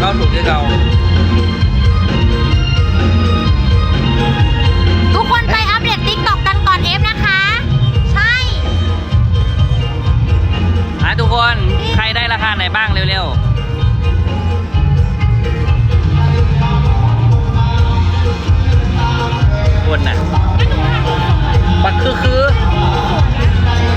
ห้าศูน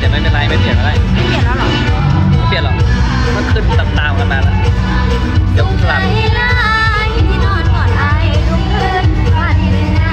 แต่ไม่เป็นไรไม่เปลี่ยนก็ได้ไม่เปลี่ยนแล้วเหรอไม่เปลี่ยนหรอกมันขึ้นตามตามๆกันมาแล้วเดี๋ยวสลับที่ลายที่นอนกอดไอ้ทุกคืนบ้านที่เป็นน้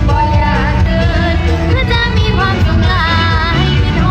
ำบ่อยากตื่นคือจะมีความสุขหลายเป็นโอ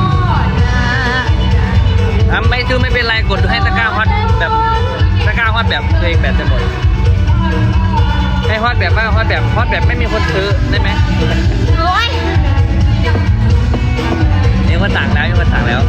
ดนาอะไม่ซื้อไม่เป็นไรกดให้ตะกร้าฮอตแบบตะกร้าฮอตแบบตัวเองแบบจะหมดให้ฮอตแบบว่าฮอตแบบฮอตแบบไม่มีคนซื้อได้ไหมโอ้ย นี่คนสั่งแล้วมีคนสั่งแล้ว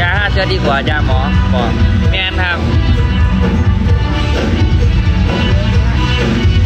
ยาฆ่าเชื้อดีกว่ายาหมอบอกแมนครับ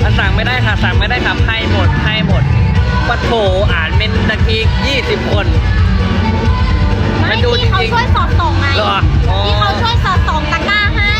มันสั่งไม่ได้ค่ะสั่งไม่ได้ครับให้หมดให้หมดปัดโถอ่านเป็นนาทียี่สิบคนไม่มันดูที่เขาจริงๆช่วยสอดส่องไงเหรออ๋อที่เขาช่วยสอดส่องตะกร้าให้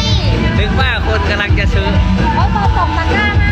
นึกว่าคนกำลังจะซื้อเขาสอดส่องตะกร้าให้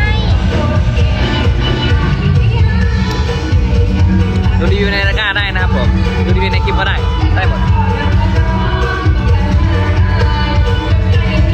วิวในตะกร้าได้นะครับผมดูรีวิวในคลิปก็ได้ ได้หมด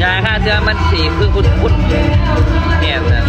ยาฆ่าเชื้อมันสีคือคุณคุณเนี่ยนะ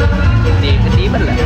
ดีคือดีมันแหละ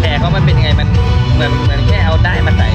แต่ก็มันเป็นยังไงมันเหมือนเหมือนแค่เอาได้มาใส่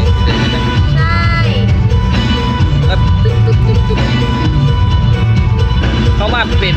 ใช่ก็ตึ๊กตึ๊กตึ๊กตึ๊กเขาว่าเป็น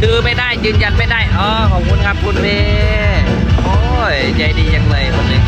ซื้อไม่ได้ยืนยันไม่ได้ อ๋อ ขอบคุณครับคุณเมย์โอ้ย ใจดีจังเลยคนนี้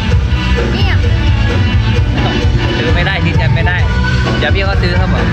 เนี่ยซื้อไม่ได้ยืนยันไม่ได้เดี๋ยวพี่เขาซื้อครับผม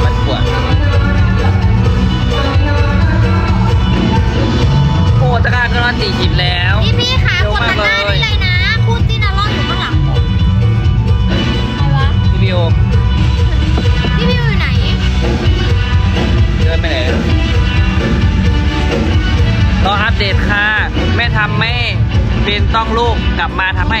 เป็นต้องลูกกลับมาทำให้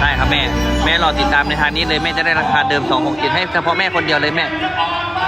ได้ครับแม่ แม่รอติดตามในทางนี้เลยแม่จะได้ราคาเดิม2 6 7ให้เฉพาะแม่คนเดียวเลยแม่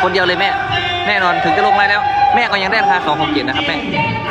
คนเดียวเลยแม่ แน่นอนถึงจะลงไลน์แล้ว แม่ก็ยังได้ราคา2 6 7นะครับแม่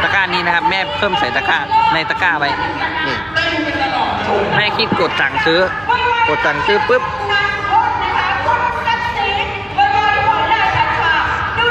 ตะกร้านี้นะครับ แม่เพิ่มใส่ตะกร้าในตะกร้าไว้นี่แม่คิดกดสั่งซื้อกดสั่งซื้อปุ๊บ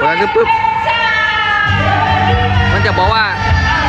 กดสั่งซื้อปุ๊บ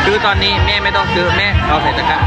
ซื้อตอนนี้แม่ไม่ต้องซื้อแม่เอาใส่ตะกร้า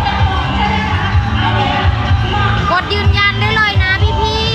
กดยืนยันได้เลยนะพี่พี่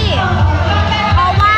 ๆเพราะว่า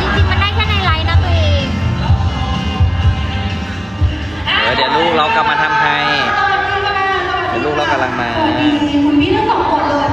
จริงๆมันได้แค่ในไลน์นะตัวเองเดี๋ยวเดี๋ยวลูกเรากลับมาทำให้เดี๋ยวลูกเรากำลังมาคุณพี่ทั้งสองคนเลย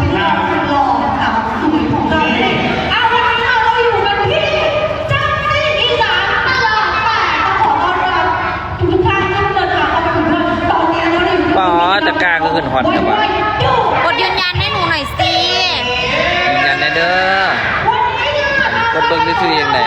อกดเบิ้งด้วยชื่อยังไง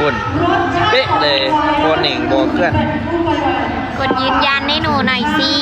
คุณเป๊ะเลยโบนหนึ่งโบเคลื่อนกดยืนยันให้หนูหน่อยสิ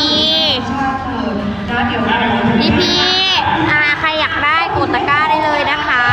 พี่พี่ๆอ่าใครอยากได้กดตะกร้าได้เลยนะคะ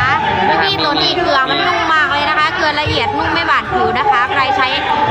พี่พี่ๆตัวนี้เกลือมันนุ่มมากเลยนะคะ เกลือละเอียดนุ่มไม่บาดผิวนะคะ ใครใช้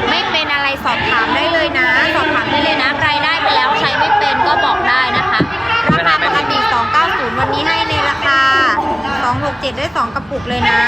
ไม่เป็นอะไรสอบถามได้เลยนะ สอบถามได้เลยนะ ใครได้ไปแล้วใช้ไม่เป็นก็บอกได้นะคะ ราคาปกติ290 วันนี้ให้ในราคา267ได้ 2 กระปุกเลยนะ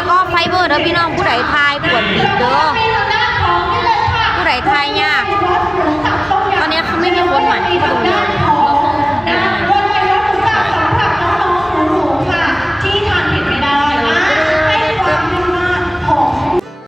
แล้วก็ไฟเบอร์เด้อพี่น้องผู้ใดทายปวดปีกเด้อ